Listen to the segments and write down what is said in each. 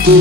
Más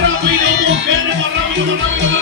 rápido, mujeres, más rápido, más rápido.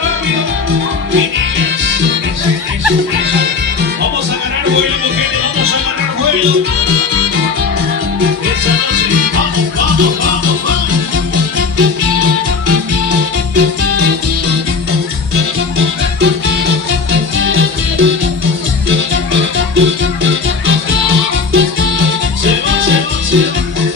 vuelo, mujeres, vamos a amarrar.